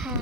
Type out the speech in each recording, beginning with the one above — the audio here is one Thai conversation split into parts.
คะ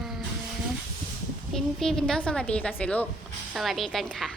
พี่พี่วินโดว์สวัสดีก่อนสิลูก สวัสดีกันค่ะ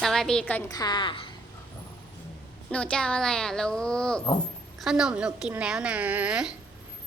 สวัสดีกันค่ะ หนูจะเอาอะไรอะลูก ขนมหนูกินแล้วนะ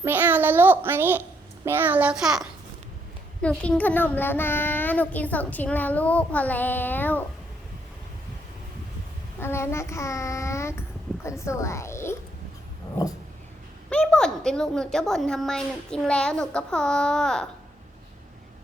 ไม่เอาแล้วลูกมานี่ไม่เอาแล้วค่ะ หนูกินขนมแล้วนะ หนูกินสองชิ้นแล้วลูกพอแล้วพอแล้วนะคะ คนสวยไม่บ่นแต่ลูกหนูจะบ่นทำไมหนูกินแล้วหนูก็พอ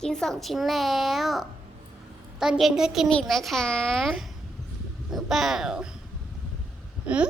กินสองชิ้นแล้ว ตอนเย็นก็กินอีกนะคะหรือเปล่าอืม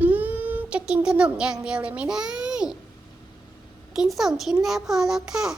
อืมจะกินขนมอย่างเดียวเลยไม่ได้ กินสองชิ้นแล้วพอแล้วค่ะ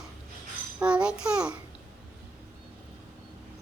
พอแล้วค่ะ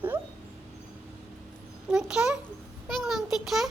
อืมนะคะ นั่งลงสิคะ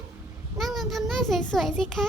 นั่งลงทำหน้าสวยๆสิคะ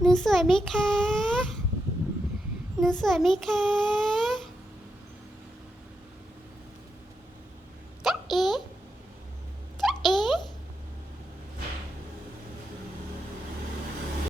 หนูสวยไหมคะ หนูสวยไหมคะ